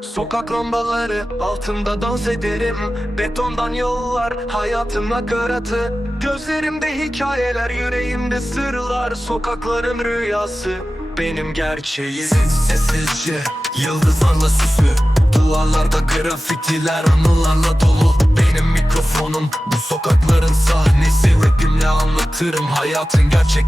Sokak lambaları altında dans ederim. Betondan yollar hayatım nakaratı Gözlerimde hikayeler yüreğimde sırlar. Sokakların rüyası benim gerçeğim. Sessizce yıldızlarla süslü. Duvarlarda grafitiler anılarla dolu. Benim mikrofonum bu sokakların sahnesi. Rapimle anlatırım hayatın gerçek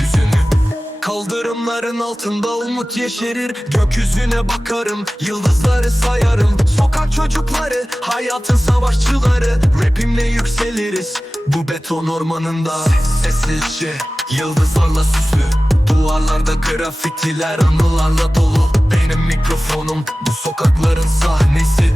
yüzünü Kaldırımların altında umut yeşerir Gökyüzüne bakarım Yıldızları sayarım. Sokak çocukları Hayatın savaşçıları Rapimle yükseliriz Bu beton ormanında. Sessizce Yıldızlarla süslü Duvarlarda grafitiler anılarla dolu. Benim mikrofonum Bu sokakların sahnesi.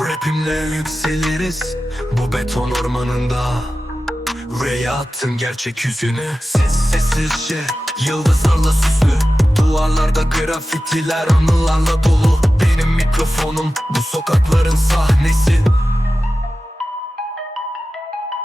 Rapimle yükseliriz Bu beton ormanında R'ye attım gerçek yüzünü. Ses sessizce Yıldızlarla süslü. Duvarlarda grafitiler anılarla dolu. Benim mikrofonum Bu sokakların sahnesi.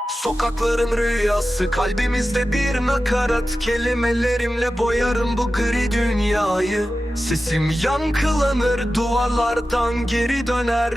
Sokakların rüyası Kalbimizde bir nakarat. Kelimelerimle boyarım bu gri dünyayı. Sesim yankılanır Duvarlardan geri döner.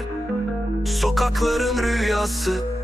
Sokakların rüyası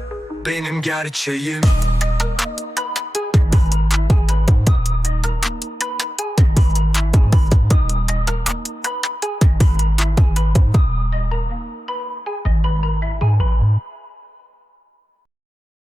Benim gerçeğim